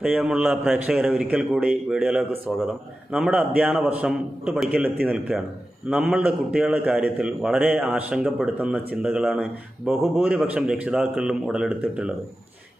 പ്രിയമുള്ള പ്രേക്ഷകരെ ഒരിക്കൽ കൂടി വീഡിയോയിലേക്ക് സ്വാഗതം. നമ്മുടെ അധ്യയന വർഷം പഠിക്കലെത്തി നിൽക്കുകയാണ്. നമ്മളുടെ കുട്ടികളുടെ കാര്യത്തിൽ വളരെ ആശങ്കപ്പെടുത്തുന്ന ചിന്തകളാണ് ബഹുഭൂരിപക്ഷം രക്ഷിതാക്കളിലും ഉടലെടുത്തിട്ടുള്ളത്.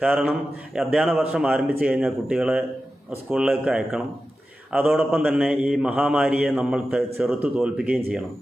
കാരണം അധ്യയന വർഷം ആരംഭിച്ചു കഴിഞ്ഞാൽ കുട്ടികളെ സ്കൂളിലേക്ക് അയക്കണം. അതോടൊപ്പം തന്നെ ഈ മഹാമാരിയെ നമ്മൾ ചെറുത്തു തോൽപ്പിക്കുകയും ചെയ്യണം.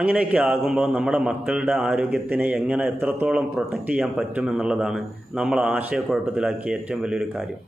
അങ്ങനെയൊക്കെ ആകുമ്പോൾ നമ്മുടെ മക്കളുടെ ആരോഗ്യത്തിനെ എങ്ങനെ എത്രത്തോളം പ്രൊട്ടക്റ്റ് ചെയ്യാൻ പറ്റുമെന്നുള്ളതാണ് നമ്മൾ ആശയക്കുഴപ്പത്തിലാക്കിയ ഏറ്റവും വലിയൊരു കാര്യം.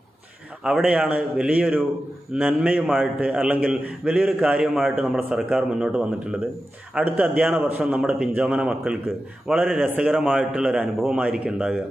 അവിടെയാണ് വലിയൊരു നന്മയുമായിട്ട് അല്ലെങ്കിൽ വലിയൊരു കാര്യവുമായിട്ട് നമ്മുടെ സർക്കാർ മുന്നോട്ട് വന്നിട്ടുള്ളത്. അടുത്ത അധ്യയന വർഷം നമ്മുടെ പിഞ്ചോമന മക്കൾക്ക് വളരെ രസകരമായിട്ടുള്ള ഒരു അനുഭവമായിരിക്കും ഉണ്ടാകുക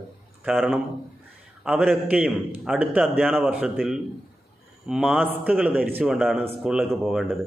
കാരണം അവരൊക്കെയും അടുത്ത അധ്യയന വർഷത്തിൽ മാസ്കുകൾ ധരിച്ചുകൊണ്ടാണ് സ്കൂളിലേക്ക് പോകേണ്ടത്.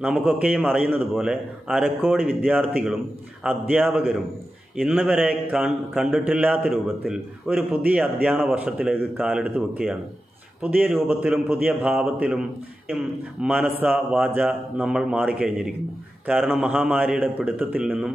നമുക്കൊക്കെയും അറിയുന്നത് പോലെ അരക്കോടി വിദ്യാർത്ഥികളും അധ്യാപകരും ഇന്ന് വരെ കണ്ടിട്ടില്ലാത്ത രൂപത്തിൽ ഒരു പുതിയ അധ്യയന വർഷത്തിലേക്ക് കാലെടുത്ത് വെക്കുകയാണ്. പുതിയ രൂപത്തിലും പുതിയ ഭാവത്തിലും മനസ്സ വാച നമ്മൾ മാറിക്കഴിഞ്ഞിരിക്കുന്നു. കാരണം മഹാമാരിയുടെ പിടുത്തത്തിൽ നിന്നും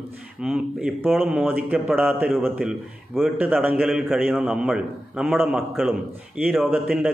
ഇപ്പോഴും മോചിക്കപ്പെടാത്ത രൂപത്തിൽ വീട്ടു തടങ്കലിൽ കഴിയുന്ന നമ്മൾ നമ്മുടെ മക്കളും ഈ രോഗത്തിന്റെ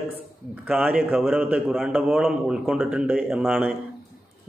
കാര്യ ഗൗരവത്തെ കുറേണ്ടവോളം ഉൾക്കൊണ്ടിട്ടുണ്ട് എന്നാണ്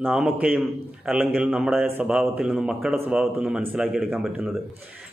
നാമൊക്കെയും അല്ലെങ്കിൽ നമ്മുടെ സ്വഭാവത്തിൽ നിന്നും മക്കളുടെ സ്വഭാവത്തിൽ നിന്നും മനസ്സിലാക്കിയെടുക്കാൻ പറ്റുന്നത്.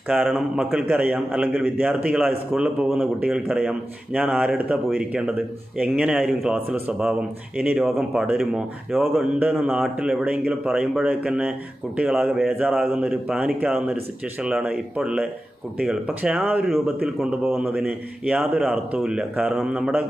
കാരണം മക്കൾക്കറിയാം അല്ലെങ്കിൽ വിദ്യാർത്ഥികളായി സ്കൂളിൽ പോകുന്ന കുട്ടികൾക്കറിയാം ഞാൻ ആരെടുത്താണ് പോയിരിക്കേണ്ടത്? എങ്ങനെയായിരിക്കും ക്ലാസ്സിലെ സ്വഭാവം? ഇനി രോഗം പടരുമോ? രോഗം ഉണ്ട് എന്ന് നാട്ടിൽ എവിടെയെങ്കിലും പറയുമ്പോഴേക്ക് തന്നെ കുട്ടികളാകെ ബേജാറാകുന്ന ഒരു പാനിക്കാകുന്ന ഒരു സിറ്റുവേഷനിലാണ് ഇപ്പോൾ ഉള്ള കുട്ടികൾ. പക്ഷേ ആ ഒരു രൂപത്തിൽ കൊണ്ടുപോകുന്നതിന് യാതൊരു അർത്ഥവുമില്ല കാരണം നമ്മുടെ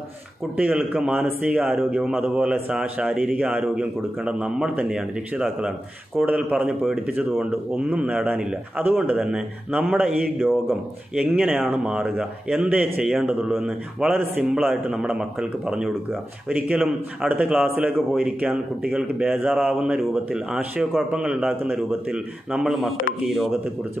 കുട്ടികൾക്ക് മാനസിക ആരോഗ്യവും അതുപോലെ ശാരീരിക ആരോഗ്യം കൊടുക്കേണ്ട നമ്മൾ തന്നെയാണ് രക്ഷിതാക്കളാണ്. കൂടുതൽ പറഞ്ഞ് പേടിപ്പിച്ചതുകൊണ്ട് ഒന്നും നേടാനില്ല. അതുകൊണ്ട് തന്നെ നമ്മുടെ ഈ രോഗം എങ്ങനെയാണ് മാറുക എന്തേ ചെയ്യേണ്ടതുള്ളൂ എന്ന് വളരെ സിമ്പിളായിട്ട് നമ്മുടെ മക്കൾക്ക് പറഞ്ഞു കൊടുക്കുക. ഒരിക്കലും അടുത്ത ക്ലാസ്സിലേക്ക് പോയിരിക്കാൻ കുട്ടികൾക്ക് ബേജാറാവുന്ന രൂപത്തിൽ ആശയക്കുഴപ്പങ്ങൾ ഉണ്ടാക്കുന്ന രൂപത്തിൽ നമ്മൾ മക്കൾക്ക് ഈ രോഗത്തെക്കുറിച്ച്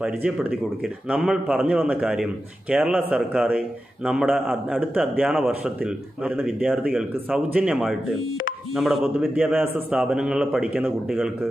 പരിചയപ്പെടുത്തി കൊടുക്കരുത്. നമ്മൾ പറഞ്ഞു വന്ന കാര്യം കേരള സർക്കാർ നമ്മുടെ അടുത്ത അധ്യയന വർഷത്തിൽ വരുന്ന വിദ്യാർത്ഥികൾക്ക് സൗജന്യമായിട്ട് നമ്മുടെ പൊതുവിദ്യാഭ്യാസ സ്ഥാപനങ്ങളിൽ പഠിക്കുന്ന കുട്ടികൾക്ക്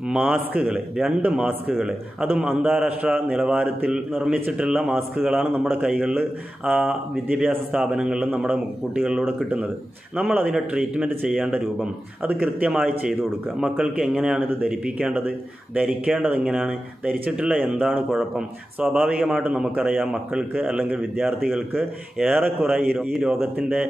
മാസ്കുകൾ രണ്ട് മാസ്കുകൾ. അതും അന്താരാഷ്ട്ര നിലവാരത്തിൽ നിർമ്മിച്ചിട്ടുള്ള മാസ്കുകളാണ് നമ്മുടെ കൈകളിൽ ആ വിദ്യാഭ്യാസ സ്ഥാപനങ്ങളിൽ നമ്മുടെ കുട്ടികളിലൂടെ കിട്ടുന്നത്. നമ്മൾ അതിന്റെ ട്രീറ്റ്മെന്റ് ചെയ്യേണ്ട രൂപം അത് കൃത്യമായി ചെയ്തു കൊടുക്കുക. മക്കൾക്ക് എങ്ങനെയാണ് ഇത് ധരിപ്പിക്കേണ്ടത്? ധരിക്കേണ്ടത് എങ്ങനെയാണ്? ധരിച്ചിട്ടുള്ള എന്താണ് കുഴപ്പം? സ്വാഭാവികമായിട്ട് നമുക്കറിയാം മക്കൾക്ക് അല്ലെങ്കിൽ വിദ്യാർത്ഥികൾക്ക് ഏറെക്കുറെ ഈ ഈ രോഗത്തിന്റെ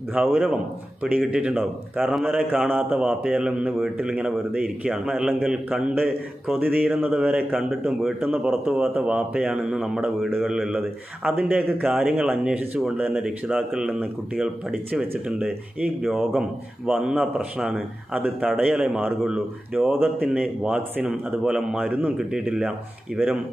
ഗൗരവം പിടികിട്ടിട്ടുണ്ടാകും കാരണം വരെ കാണാത്ത വാപ്പയെല്ലാം ഇന്ന് വീട്ടിൽ ഇങ്ങനെ വെറുതെ ഇരിക്കുകയാണ്. അല്ലെങ്കിൽ കണ്ട് കൊതി തീരുന്നത് വരെ കണ്ടിട്ടും വീട്ടിൽ നിന്ന് പുറത്തു പോകാത്ത വാപ്പയാണ് ഇന്ന് നമ്മുടെ വീടുകളിലുള്ളത്. അതിന്റെയൊക്കെ കാര്യങ്ങൾ അന്വേഷിച്ചുകൊണ്ട് തന്നെ രക്ഷിതാക്കളിൽ നിന്ന് കുട്ടികൾ പഠിച്ചു വെച്ചിട്ടുണ്ട്. ഈ രോഗം വന്ന പ്രശ്നമാണ്. അത് തടയലേ മാർഗുള്ളൂ രോഗത്തിന് വാക്സിനും അതുപോലെ മരുന്നും കിട്ടിയിട്ടില്ല. ഇവരും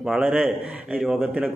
വളരെ ഈ രോഗത്തിനെ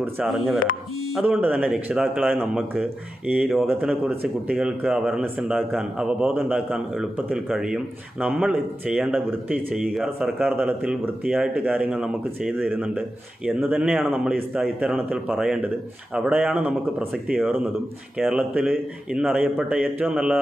അതുകൊണ്ട് തന്നെ രക്ഷിതാക്കളായ നമുക്ക് ഈ രോഗത്തിനെ കുറിച്ച് കുട്ടികൾക്ക് അവയർനെസ് ഉണ്ടാക്കാൻ അവബോധം ഉണ്ടാക്കാൻ എളുപ്പത്തിൽ കഴിയും. നമ്മൾ ചെയ്യേണ്ട വൃത്തി ചെയ്യുക. സർക്കാർ തലത്തിൽ വൃത്തിയായിട്ട് കാര്യങ്ങൾ നമുക്ക് ചെയ്തു തരുന്നുണ്ട് എന്ന് തന്നെയാണ് നമ്മൾ ഈ ഇത്തരണത്തിൽ പറയേണ്ടത്. അവിടെയാണ് നമുക്ക് പ്രസക്തി ഏറുന്നതും. കേരളത്തിൽ ഇന്നറിയപ്പെട്ട ഏറ്റവും നല്ല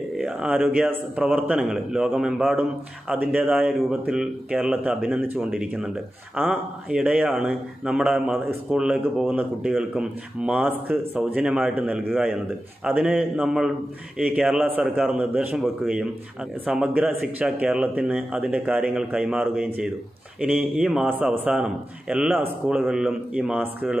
ആരോഗ്യ പ്രവർത്തനങ്ങൾ ലോകമെമ്പാടും അതിന്റേതായ രൂപത്തിൽ കേരളത്തെ അഭിനന്ദിച്ചുകൊണ്ടിരിക്കുന്നുണ്ട്. ആ ഇടയാണ് നമ്മുടെ സ്കൂളിലേക്ക് പോകുന്ന കുട്ടികൾക്കും മാസ്ക് സൗജന്യമായിട്ട് നൽകുക എന്നത്. അതിന് നമ്മൾ ഈ കേരള സർക്കാർ നിർദ്ദേശം വെക്കുകയും സമഗ്ര ശിക്ഷ കേരളത്തിന് അതിന്റെ കാര്യങ്ങൾ കൈമാറുകയും ചെയ്തു. ഇനി ഈ മാസം അവസാനം എല്ലാ സ്കൂളുകളിലും ഈ മാസ്കുകൾ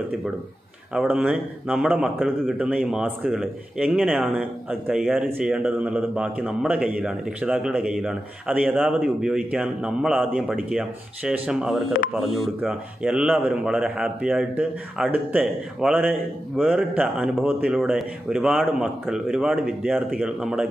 എത്തിപ്പെടും. അവിടുന്ന് നമ്മുടെ മക്കൾക്ക് കിട്ടുന്ന ഈ മാസ്കുകൾ എങ്ങനെയാണ് അത് കൈകാര്യം ചെയ്യേണ്ടതെന്നുള്ളത് ബാക്കി നമ്മുടെ കയ്യിലാണ് രക്ഷിതാക്കളുടെ കയ്യിലാണ്. അത് യഥാവധി ഉപയോഗിക്കാൻ നമ്മൾ ആദ്യം പഠിക്കുക ശേഷം അവർക്കത് പറഞ്ഞു കൊടുക്കുക. എല്ലാവരും വളരെ ഹാപ്പിയായിട്ട് അടുത്ത വളരെ വേറിട്ട അനുഭവത്തിലൂടെ ഒരുപാട് മക്കൾ ഒരുപാട് വിദ്യാർത്ഥികൾ നമ്മുടെ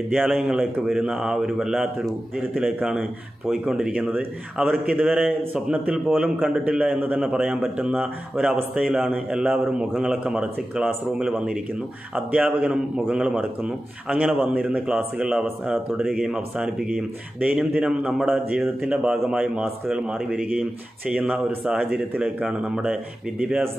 വിദ്യാലയങ്ങളിലേക്ക് വരുന്ന ആ ഒരു വല്ലാത്തൊരു സാഹചര്യത്തിലേക്കാണ് പോയിക്കൊണ്ടിരിക്കുന്നത്. അവർക്ക് ഇതുവരെ സ്വപ്നത്തിൽ പോലും കണ്ടിട്ടില്ല എന്ന് തന്നെ പറയാൻ പറ്റുന്ന ഒരവസ്ഥയിലാണ് എല്ലാവരും മുഖങ്ങളൊക്കെ മറച്ച് ക്ലാസ് റൂമിൽ വന്നിരിക്കുന്നു. അധ്യാപകനും മുഖങ്ങൾ മറക്കുന്നു. അങ്ങനെ വന്നിരുന്ന് ക്ലാസ്സുകൾ അവസ തുടരുകയും അവസാനിപ്പിക്കുകയും ദൈനംദിനം നമ്മുടെ ജീവിതത്തിന്റെ ഭാഗമായി മാസ്കുകൾ മാറി വരികയും ചെയ്യുന്ന ഒരു സാഹചര്യത്തിലേക്കാണ് നമ്മുടെ വിദ്യാഭ്യാസ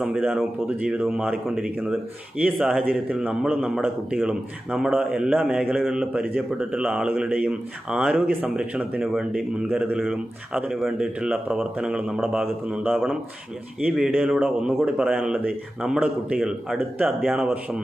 സംവിധാനവും പൊതുജീവിതവും മാറിക്കൊണ്ടിരിക്കുന്നത്. ഈ സാഹചര്യത്തിൽ നമ്മളും നമ്മുടെ കുട്ടികളും നമ്മുടെ എല്ലാ മേഖലകളിലും പരിചയപ്പെട്ടിട്ടുള്ള ആളുകളുടെയും ആരോഗ്യ സംരക്ഷണത്തിന് വേണ്ടി മുൻകരുതലുകളും അതിനു വേണ്ടിയിട്ടുള്ള പ്രവർത്തനങ്ങളും നമ്മുടെ ഭാഗത്തു നിന്നുണ്ടാവണം ഈ വീഡിയോയിലൂടെ ഒന്നുകൂടി പറയാനുള്ളത് നമ്മുടെ കുട്ടികൾ അടുത്ത അധ്യയന വർഷം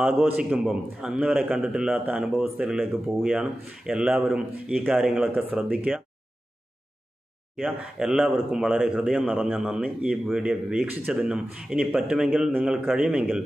ആഘോഷിക്കുമ്പം അന്ന് വരെ കണ്ടിട്ടില്ലാത്ത അനുഭവസ്ഥയിലേക്ക് പോവുകയാണ്. എല്ലാവരും ഈ കാര്യങ്ങളൊക്കെ ശ്രദ്ധിക്കുക. എല്ലാവർക്കും വളരെ ഹൃദയം നിറഞ്ഞ നന്ദി. ഈ വീഡിയോ വീക്ഷിച്ചതിനും ഇനി പറ്റുമെങ്കിൽ നിങ്ങൾ കഴിയുമെങ്കിൽ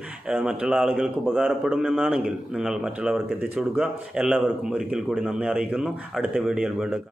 മറ്റുള്ള ആളുകൾക്ക് ഉപകാരപ്പെടും എന്നാണെങ്കിൽ നിങ്ങൾ മറ്റുള്ളവർക്ക് എത്തിച്ചു കൊടുക്കുക. എല്ലാവർക്കും ഒരിക്കൽ കൂടി നന്ദി അറിയിക്കുന്നു. അടുത്ത വീഡിയോയിൽ വീണ്ടും.